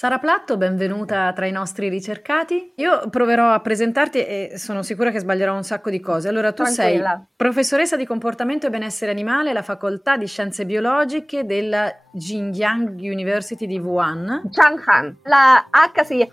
Sara Platto, benvenuta tra i nostri ricercati. Io proverò a presentarti e sono sicura che sbaglierò un sacco di cose. Allora, tu Tranquilla. sei professoressa di comportamento e benessere animale alla facoltà di scienze biologiche della Jinjiang University di Wuhan. Zhanghan. La H si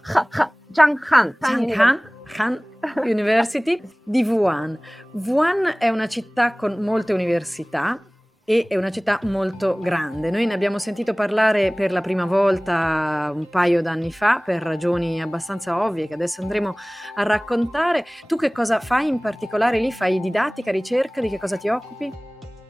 Zhanghan. Zhanghan. Han University di Wuhan. Wuhan è una città con molte università e è una città molto grande. Noi ne abbiamo sentito parlare per la prima volta un paio d'anni fa per ragioni abbastanza ovvie che adesso andremo a raccontare. Tu che cosa fai in particolare lì? Fai didattica, ricerca, di che cosa ti occupi?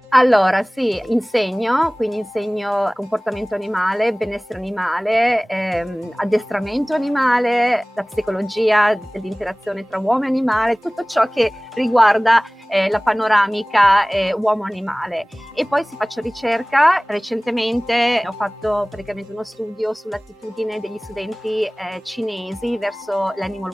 Allora, sì, insegno, quindi insegno comportamento animale, benessere animale, ehm, addestramento animale, la psicologia dell'interazione tra uomo e animale, tutto ciò che riguarda eh, la panoramica eh, uomo-animale. E poi si faccio ricerca, recentemente ho fatto praticamente uno studio sull'attitudine degli studenti eh, cinesi verso l'animal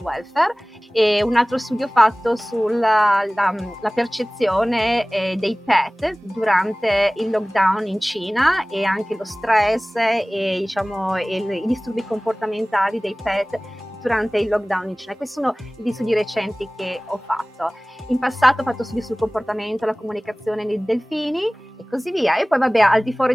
welfare e un altro studio fatto sulla la, la percezione eh, dei pet durante il lockdown in Cina e anche lo stress e diciamo, il, i disturbi comportamentali dei pet durante il lockdown in Cina. Questi sono gli studi recenti che ho fatto. In passato ho fatto studi sul comportamento, la comunicazione nei delfini e così via. E poi vabbè, al di fuori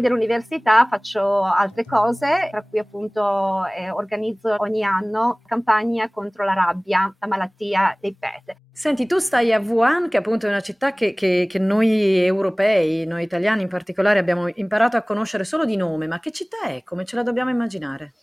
dell'università faccio altre cose, tra cui appunto eh, organizzo ogni anno campagna contro la rabbia, la malattia dei pet. Senti, tu stai a Wuhan, che appunto è una città che, che, che, noi europei, noi italiani in particolare, abbiamo imparato a conoscere solo di nome, ma che città è? Come ce la dobbiamo immaginare?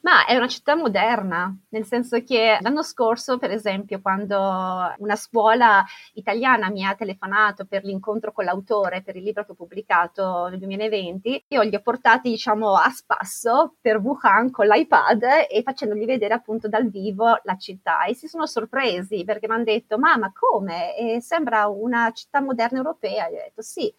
Ma è una città moderna, nel senso che l'anno scorso, per esempio, quando una scuola italiana mi ha telefonato per l'incontro con l'autore per il libro che ho pubblicato nel 2020, io li ho portati, diciamo, a spasso per Wuhan con l'iPad e facendogli vedere appunto dal vivo la città e si sono sorpresi perché mi hanno detto mamma come? E sembra una città moderna europea. Io ho detto sì,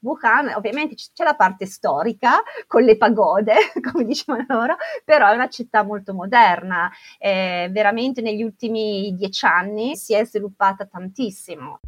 Wuhan ovviamente c'è la parte storica con le pagode, come dicevano loro, però è una città molto moderna. Eh, veramente negli ultimi dieci anni si è sviluppata tantissimo.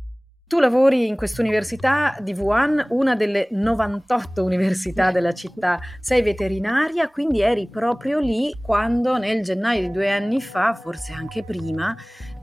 Tu lavori in questa università di Wuhan, una delle 98 università della città. Sei veterinaria, quindi eri proprio lì quando nel gennaio di due anni fa, forse anche prima,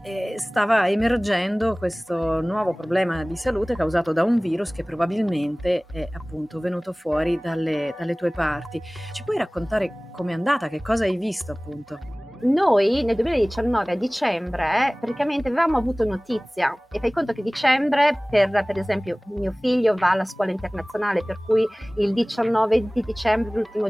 eh, stava emergendo questo nuovo problema di salute causato da un virus che probabilmente è appunto venuto fuori dalle, dalle tue parti. Ci puoi raccontare com'è andata, che cosa hai visto appunto? Noi nel 2019 a dicembre praticamente avevamo avuto notizia e fai conto che dicembre per, per esempio mio figlio va alla scuola internazionale per cui il 19 di dicembre l'ultimo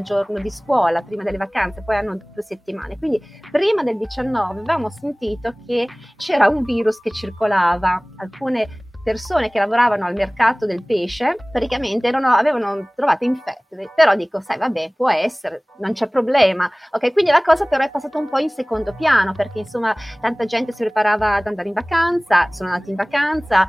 giorno di scuola prima delle vacanze poi hanno due settimane. Quindi prima del 19 avevamo sentito che c'era un virus che circolava. Alcune persone che lavoravano al mercato del pesce praticamente erano, avevano trovato infette, però dico, sai, vabbè, può essere, non c'è problema. Ok, quindi la cosa però è passata un po' in secondo piano perché insomma tanta gente si preparava ad andare in vacanza, sono andati in vacanza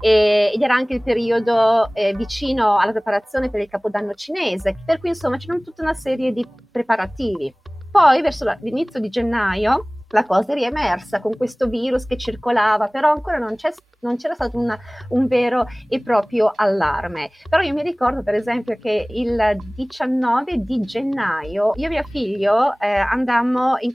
e, ed era anche il periodo eh, vicino alla preparazione per il capodanno cinese, per cui insomma c'erano tutta una serie di preparativi. Poi verso l'inizio di gennaio la cosa è riemersa con questo virus che circolava, però ancora non, non c'era stato una, un vero e proprio allarme. Però io mi ricordo per esempio che il 19 di gennaio io e mio figlio eh, andammo in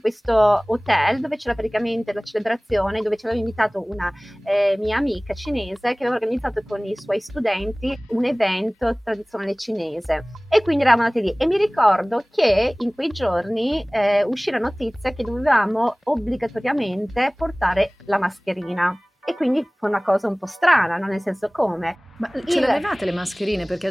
questo hotel dove c'era praticamente la celebrazione, dove ci aveva invitato una eh, mia amica cinese che aveva organizzato con i suoi studenti un evento tradizionale cinese e quindi eravamo andati lì e mi ricordo che in quei giorni eh, uscì la notizia che dovevamo obbligatoriamente portare la mascherina. E quindi fu una cosa un po' strana, no? nel senso come. Ma ce Il... le avevate le mascherine? Perché a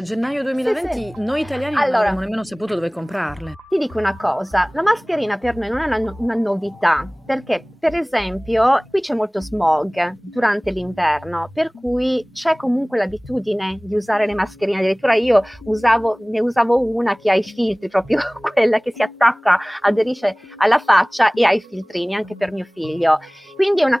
gennaio 2020 sì, sì. noi italiani allora, non abbiamo nemmeno saputo dove comprarle. Ti dico una cosa, la mascherina per noi non è una, una novità, perché per esempio qui c'è molto smog durante l'inverno, per cui c'è comunque l'abitudine di usare le mascherine, addirittura io usavo, ne usavo una che ha i filtri, proprio quella che si attacca, aderisce alla faccia e ha i filtrini anche per mio figlio. Quindi è una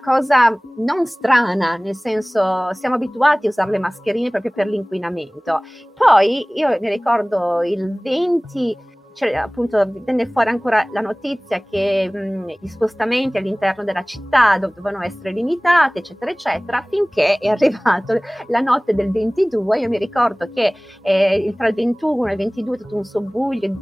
cosa non strana strana, nel senso siamo abituati a usare le mascherine proprio per l'inquinamento. Poi io mi ricordo il 20 cioè, appunto venne fuori ancora la notizia che mh, gli spostamenti all'interno della città dovevano essere limitati, eccetera, eccetera, finché è arrivato la notte del 22. Io mi ricordo che eh, tra il 21 e il 22 è tutto un sobbuglio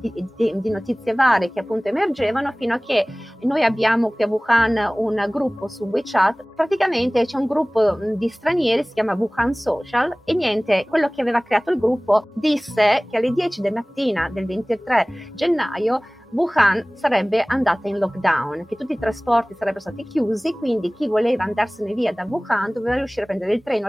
di, di, di, notizie varie che appunto emergevano, fino a che noi abbiamo qui a Wuhan un gruppo su WeChat. Praticamente c'è un gruppo di stranieri, si chiama Wuhan Social, e niente, quello che aveva creato il gruppo disse che alle 10 del mattina del 23 gennaio Wuhan sarebbe andata in lockdown, che tutti i trasporti sarebbero stati chiusi, quindi chi voleva andarsene via da Wuhan doveva riuscire a prendere il treno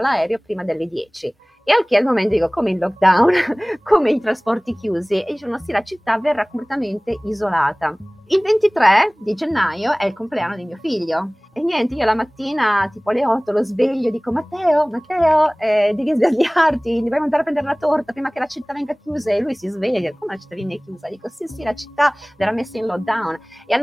l'aereo prima delle 10. E al che al momento dico come in lockdown, come i trasporti chiusi, e dicono sì, la città verrà completamente isolata. Il 23 di gennaio è il compleanno di mio figlio e niente, io la mattina, tipo alle 8, lo sveglio, dico Matteo, Matteo, eh, devi svegliarti, dobbiamo andare a prendere la torta prima che la città venga chiusa. E lui si sveglia, dice, come la città viene chiusa? Dico, sì, sì, la città verrà messa in lockdown. E al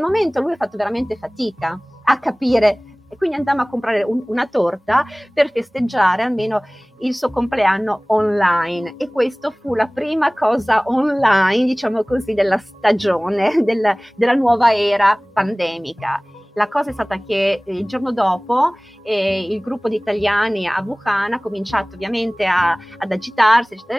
momento lui ha fatto veramente fatica a capire e quindi andammo a comprare un, una torta per festeggiare almeno il suo compleanno online e questo fu la prima cosa online, diciamo così, della stagione, del, della nuova era pandemica. La cosa è stata che eh, il giorno dopo eh, il gruppo di italiani a Wuhan ha cominciato ovviamente a, ad agitarsi, eccetera,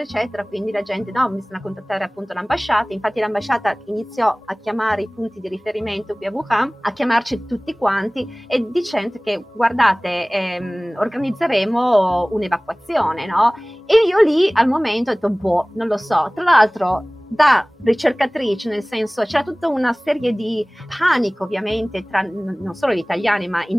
eccetera, quindi la gente no, bisogna contattare appunto l'ambasciata, infatti l'ambasciata iniziò a chiamare i punti di riferimento qui a Wuhan, a chiamarci tutti quanti e dicendo che guardate, ehm, organizzeremo un'evacuazione, no? E io lì al momento ho detto, boh, non lo so, tra l'altro da ricercatrice, nel senso c'era tutta una serie di panico ovviamente tra non solo gli italiani ma in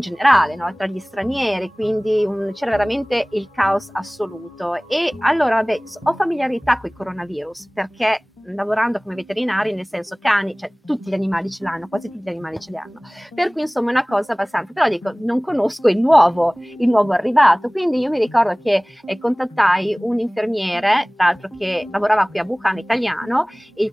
generale, no? tra gli stranieri, quindi un, c'era veramente il caos assoluto. E allora beh, ho familiarità con il coronavirus perché lavorando come veterinari, nel senso cani, cioè tutti gli animali ce l'hanno, quasi tutti gli animali ce li hanno. Per cui insomma è una cosa abbastanza, però dico, non conosco il nuovo, il nuovo arrivato, quindi io mi ricordo che eh, contattai un infermiere, tra l'altro che lavorava qui a Wuhan italiano, il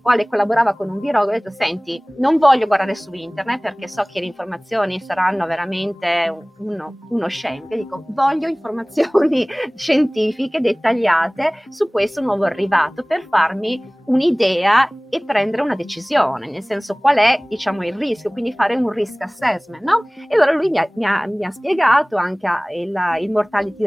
quale collaborava con un virologo, e ho detto, senti, non voglio guardare su internet perché so che le informazioni saranno veramente uno, uno scempio, dico, voglio informazioni scientifiche dettagliate su questo nuovo arrivato per farmi un'idea idea e prendere una decisione, nel senso qual è diciamo, il rischio, quindi fare un risk assessment. No? E allora lui mi ha, mi ha, mi ha spiegato anche il, il mortality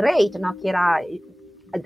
rate, no? che era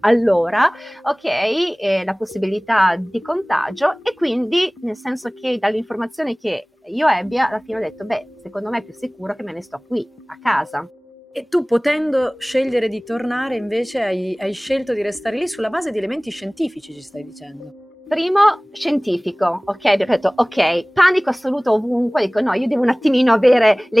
allora, ok, eh, la possibilità di contagio e quindi nel senso che dall'informazione che io ebbi alla fine ho detto, beh, secondo me è più sicuro che me ne sto qui, a casa. E tu potendo scegliere di tornare invece hai, hai scelto di restare lì sulla base di elementi scientifici, ci stai dicendo? Primo, scientifico, ok? Ho detto, ok, panico assoluto ovunque, dico no, io devo un attimino avere le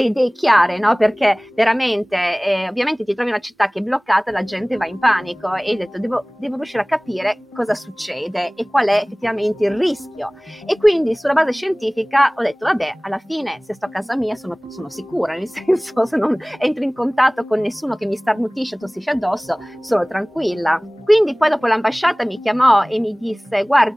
idee chiare, no? Perché veramente, eh, ovviamente ti trovi in una città che è bloccata, la gente va in panico e ho detto, devo, devo, riuscire a capire cosa succede e qual è effettivamente il rischio. E quindi sulla base scientifica ho detto, vabbè, alla fine se sto a casa mia sono, sono sicura, nel senso se non entro in contatto con nessuno che mi starnutisce, tossisce addosso, sono tranquilla. Quindi poi dopo l'ambasciata mi chiamò e mi disse, guarda,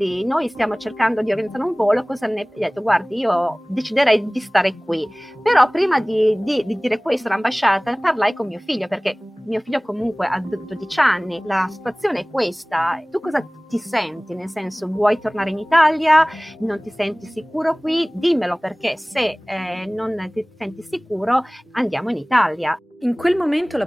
guardi, noi stiamo cercando di organizzare un volo, cosa ne hai detto? Guardi, io deciderei di stare qui. Però prima di, di, di dire questo all'ambasciata parlai con mio figlio, perché mio figlio comunque ha 12 anni, la situazione è questa, tu cosa ti senti? Nel senso, vuoi tornare in Italia? Non ti senti sicuro qui? Dimmelo perché se eh, non ti senti sicuro andiamo in Italia. In quel momento la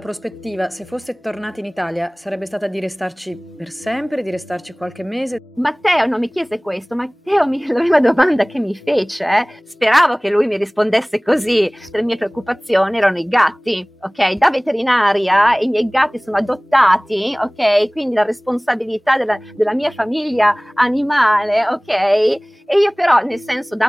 prospettiva, se foste tornati in Italia, sarebbe stata di restarci per sempre, di restarci qualche mese? Matteo non mi chiese questo, Matteo mi, la prima domanda che mi fece, eh, speravo che lui mi rispondesse così, le mie preoccupazioni erano i gatti, ok? Da veterinaria i miei gatti sono adottati, ok? Quindi la responsabilità della, della mia famiglia animale, ok? E io però, nel senso da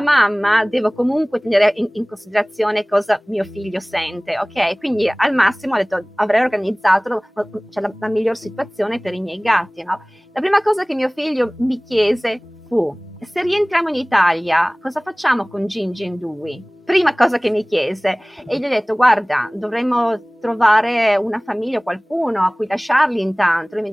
mamma, devo comunque tenere in, in considerazione cosa mio figlio sente, ok? Quindi al massimo ho detto avrei organizzato cioè, la, la miglior situazione per i miei gatti. No? La prima cosa che mio figlio mi chiese fu se rientriamo in Italia, cosa facciamo con Gingy e Dewey? Prima cosa che mi chiese e gli ho detto guarda dovremmo trovare una famiglia o qualcuno a cui lasciarli intanto. Lui mi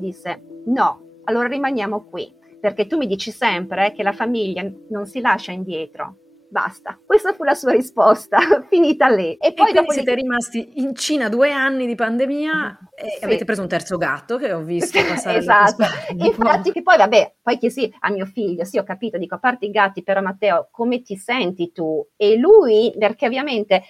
disse no, allora rimaniamo qui perché tu mi dici sempre che la famiglia non si lascia indietro, Basta, questa fu la sua risposta, finita lì. E poi e dopo siete rimasti in Cina due anni di pandemia e sì. avete preso un terzo gatto che ho visto passare. esatto, infatti che poi vabbè, poi che sì, a mio figlio, sì ho capito, dico a parte i gatti, però Matteo, come ti senti tu? E lui, perché ovviamente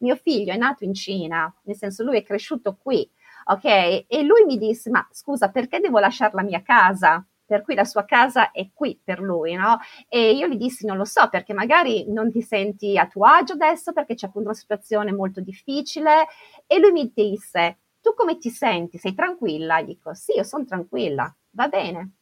mio figlio è nato in Cina, nel senso lui è cresciuto qui, ok? E lui mi disse, ma scusa, perché devo lasciare la mia casa? Per cui la sua casa è qui per lui, no? E io gli dissi, non lo so, perché magari non ti senti a tuo agio adesso, perché c'è appunto una situazione molto difficile. E lui mi disse, tu come ti senti? Sei tranquilla? Dico, sì, io sono tranquilla, va bene.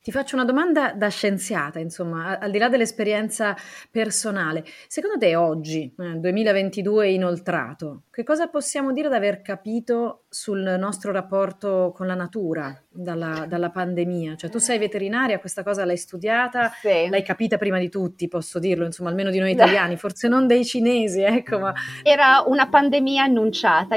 Ti faccio una domanda da scienziata, insomma, al di là dell'esperienza personale. Secondo te oggi, eh, 2022 inoltrato, che cosa possiamo dire di aver capito sul nostro rapporto con la natura dalla, dalla, pandemia? Cioè tu sei veterinaria, questa cosa l'hai studiata, sì. l'hai capita prima di tutti, posso dirlo, insomma, almeno di noi italiani, forse non dei cinesi, ecco, ma... Era una pandemia annunciata.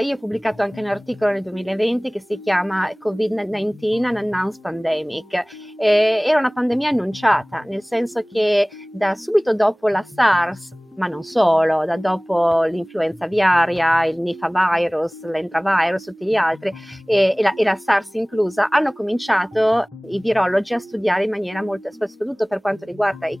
Io ho pubblicato anche un articolo nel 2020 che si chiama Covid-19 An Announced Pandemic. Eh, era una pandemia annunciata, nel senso che da subito dopo la SARS ma non solo, da dopo l'influenza aviaria, il Nifa virus, l'entravirus, tutti gli altri, e, e, la, e, la, SARS inclusa, hanno cominciato i virologi a studiare in maniera molto, soprattutto per quanto riguarda i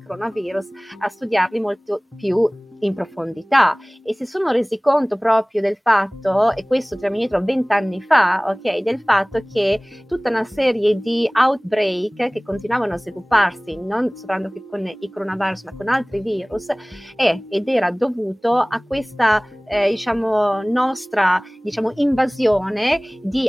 coronavirus, a studiarli molto più in profondità. E si sono resi conto proprio del fatto, e questo tra indietro vent'anni fa, ok, del fatto che tutta una serie di outbreak che continuavano a svilupparsi, non soltanto con i coronavirus, ma con altri virus, è ed era dovuto a questa eh, diciamo, nostra diciamo, invasione di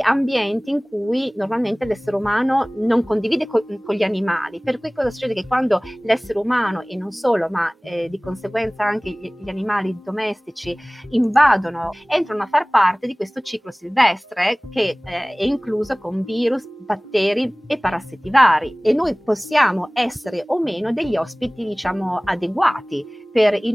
ambienti in cui normalmente l'essere umano non condivide co- con gli animali. Per cui cosa succede? Che quando l'essere umano, e non solo, ma eh, di conseguenza anche gli, gli, animali domestici invadono, entrano a far parte di questo ciclo silvestre che eh, è incluso con virus, batteri e parassiti vari. E noi possiamo essere o meno degli ospiti, diciamo, adeguati per i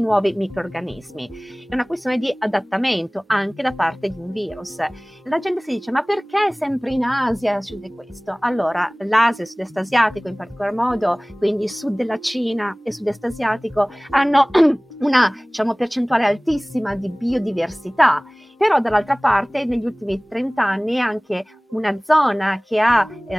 nuovi microorganismi. È una questione di adattamento anche da parte di un virus. La gente si dice ma perché sempre in Asia succede questo? Allora l'Asia, il sud-est asiatico in particolar modo, quindi sud della Cina e sud-est asiatico hanno una diciamo, percentuale altissima di biodiversità, però dall'altra parte negli ultimi 30 anni anche una zona che ha eh,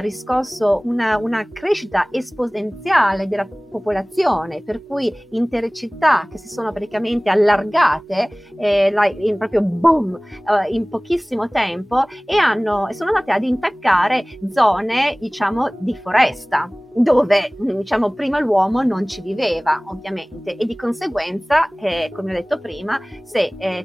riscosso una, una, crescita esponenziale della popolazione, per cui intere città che si sono praticamente allargate eh, la, in proprio boom eh, in pochissimo tempo e hanno, sono andate ad intaccare zone diciamo di foresta dove diciamo prima l'uomo non ci viveva ovviamente. E di conseguenza eh, come ho detto prima se eh,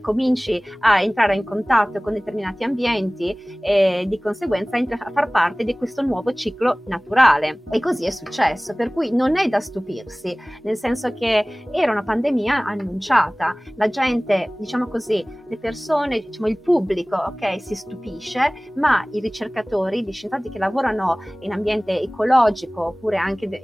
cominci a entrare in contatto con determinati ambienti eh, di conseguenza entri a far parte di questo nuovo ciclo naturale. E così è successo. Per cui non è da stupirsi nel senso che era una pandemia annunciata. La gente diciamo così le persone diciamo il pubblico ok si stupisce ma i ricercatori gli scienziati che lavorano in ambiente ecologico oppure anche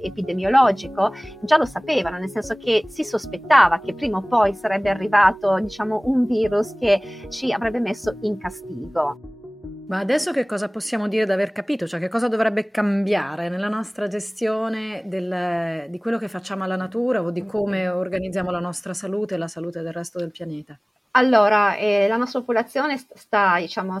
epidemiologico, già lo sapevano, nel senso che si sospettava che prima o poi sarebbe arrivato, diciamo, un virus che ci avrebbe messo in castigo. Ma adesso che cosa possiamo dire di aver capito? Cioè che cosa dovrebbe cambiare nella nostra gestione del, di quello che facciamo alla natura o di come organizziamo la nostra salute e la salute del resto del pianeta? Allora, eh, la nostra popolazione sta, diciamo,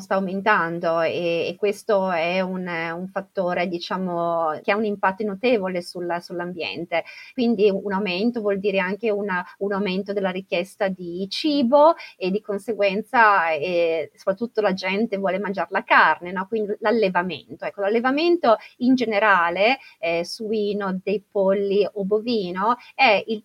sta aumentando e, e questo è un, un, fattore diciamo, che ha un impatto notevole sul, sull'ambiente. Quindi un aumento vuol dire anche una, un aumento della richiesta di cibo e di conseguenza eh, soprattutto la gente vuole mangiare la carne, no? quindi l'allevamento. Ecco, l'allevamento in generale, eh, suino, dei polli o bovino, è il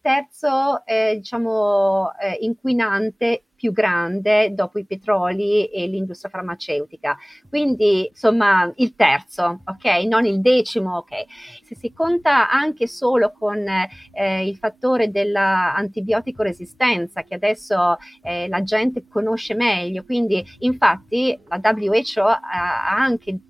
terzo eh, diciamo, eh, inquinante più grande dopo i petroli e l'industria farmaceutica. Quindi, insomma, il terzo, ok? Non il decimo, ok? Se si conta anche solo con eh, il fattore dell'antibiotico resistenza, che adesso eh, la gente conosce meglio, quindi infatti la WHO ha anche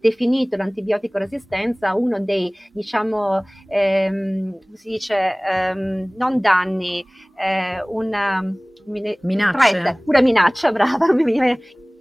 definito l'antibiotico resistenza uno dei, diciamo, ehm, si dice, ehm, non danni, eh, una minaccia. Threat, pura minaccia, brava,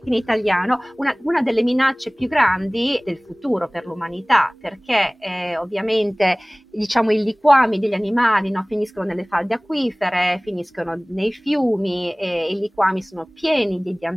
in italiano, una, una, delle minacce più grandi del futuro per l'umanità, perché eh, ovviamente diciamo, i liquami degli animali no, finiscono nelle falde acquifere, finiscono nei fiumi e i liquami sono pieni di, di,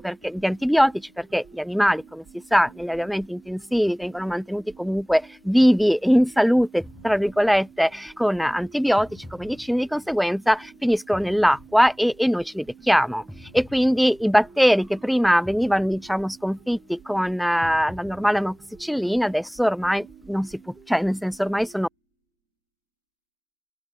perché, di antibiotici perché gli animali, come si sa, negli allevamenti intensivi vengono mantenuti comunque vivi e in salute, tra virgolette, con antibiotici, come medicine, di conseguenza finiscono nell'acqua e, e noi ce li becchiamo. E quindi i batteri che prima venivano diciamo sconfitti con uh, la normale amoxicillina, adesso ormai non si può, cioè nel senso ormai sono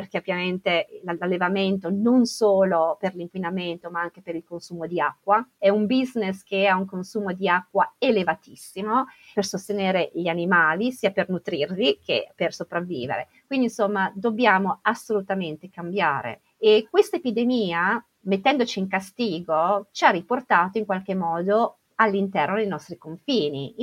perché ovviamente l'allevamento non solo per l'inquinamento ma anche per il consumo di acqua è un business che ha un consumo di acqua elevatissimo per sostenere gli animali sia per nutrirli che per sopravvivere. Quindi insomma dobbiamo assolutamente cambiare e questa epidemia mettendoci in castigo ci ha riportato in qualche modo all'interno dei nostri confini.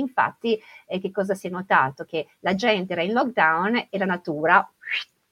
Infatti, eh, che cosa si è notato? Che la gente era in lockdown e la natura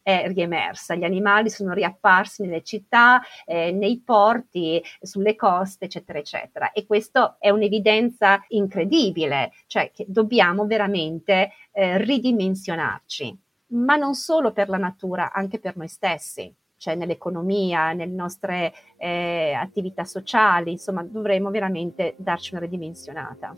è riemersa, gli animali sono riapparsi nelle città, eh, nei porti, sulle coste, eccetera, eccetera. E questo è un'evidenza incredibile, cioè che dobbiamo veramente eh, ridimensionarci, ma non solo per la natura, anche per noi stessi cioè nell'economia, nelle nostre eh, attività sociali, insomma dovremmo veramente darci una ridimensionata.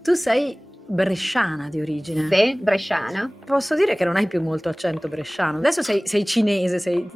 Tu sei bresciana di origine. Sì, bresciana. Posso dire che non hai più molto accento bresciano. Adesso sei, sei cinese, sei...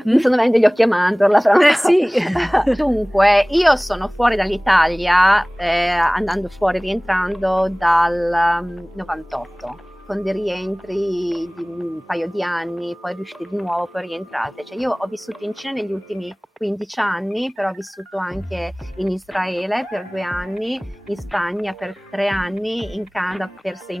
Mi stanno venendo gli occhi a mandorla. Fra eh sì. Dunque, io sono fuori dall'Italia, eh, andando fuori, rientrando dal um, 98 con dei rientri di un paio di anni, poi riuscite di nuovo, poi rientrate. Cioè io ho vissuto in Cina negli ultimi 15 anni, però ho vissuto anche in Israele per due anni, in Spagna per tre anni, in Canada per sei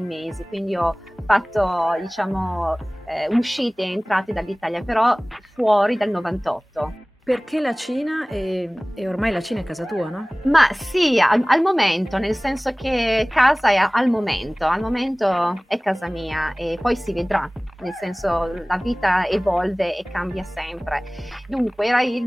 mesi, quindi ho fatto diciamo eh, uscite e entrate dall'Italia, però fuori dal 98. Perché la Cina e, ormai la Cina è casa tua, no? Ma sì, al, al, momento, nel senso che casa è al momento, al momento è casa mia e poi si vedrà, nel senso la vita evolve e cambia sempre. Dunque era il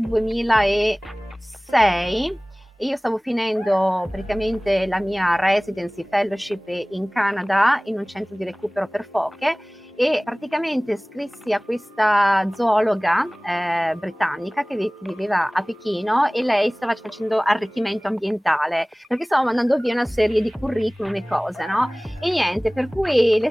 2006 e io stavo finendo praticamente la mia residency fellowship in Canada in un centro di recupero per foche e praticamente scrissi a questa zoologa eh, britannica che, viveva a Pechino e lei stava facendo arricchimento ambientale perché stavo mandando via una serie di curriculum e cose, no? E niente, per cui le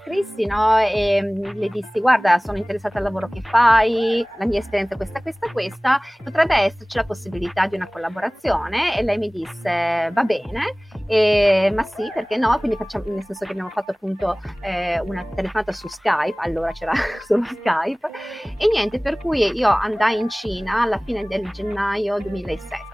scrissi, no? E mm, le dissi, guarda, sono interessata al lavoro che fai, la mia esperienza è questa, questa, questa, potrebbe esserci la possibilità di una collaborazione e lei mi disse, va bene, e, ma sì, perché no? Quindi facciamo, nel senso che abbiamo fatto appunto eh, una telefonata su Skype Skype, allora c'era solo Skype, e niente, per cui io andai in Cina alla fine del gennaio 2007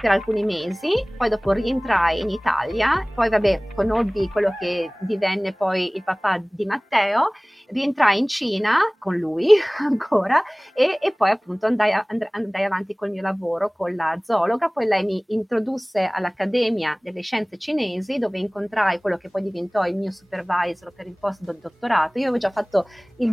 per alcuni mesi, poi dopo rientrai in Italia, poi vabbè conobbi quello che divenne poi il papà di Matteo, rientrai in Cina con lui ancora e, e poi appunto andai, andai avanti col mio lavoro con la zoologa, poi lei mi introdusse all'Accademia delle Scienze Cinesi dove incontrai quello che poi diventò il mio supervisor per il post dottorato. Io avevo già fatto il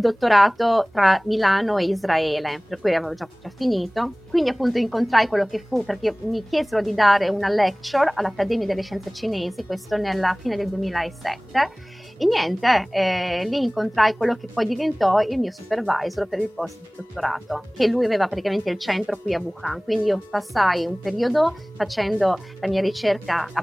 dottorato tra Milano e Israele, per cui avevo già, già finito. Quindi appunto incontrai quello che fu, perché mi chiesero di dare una lecture all'Accademia delle Scienze Cinesi, questo nella fine del 2007. E niente, eh, lì incontrai quello che poi diventò il mio supervisor per il post dottorato, che lui aveva praticamente il centro qui a Wuhan. Quindi io passai un periodo facendo la mia ricerca a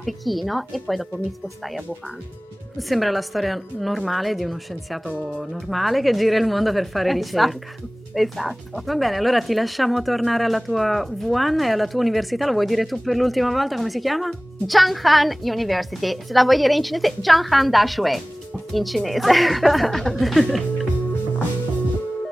Pechino e poi dopo mi spostai a Wuhan. Sembra la storia normale di uno scienziato normale che gira il mondo per fare esatto. ricerca. Esatto. Va bene, allora ti lasciamo tornare alla tua Wuhan e alla tua università. Lo vuoi dire tu per l'ultima volta come si chiama? Jianghan University. Se la vuoi dire in cinese, Jianghan Dashui in cinese.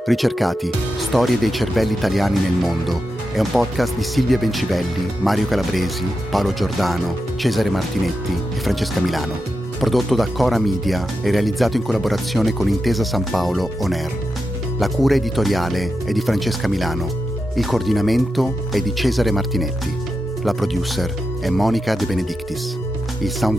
Ricercati, storie dei cervelli italiani nel mondo è un podcast di Silvia Bencivelli, Mario Calabresi, Paolo Giordano, Cesare Martinetti e Francesca Milano. Prodotto da Cora Media e realizzato in collaborazione con Intesa San Paolo On Air. La cura editoriale è di Francesca Milano. Il coordinamento è di Cesare Martinetti. La producer è Monica De Benedictis. Il sound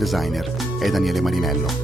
designer è Daniele Marinello.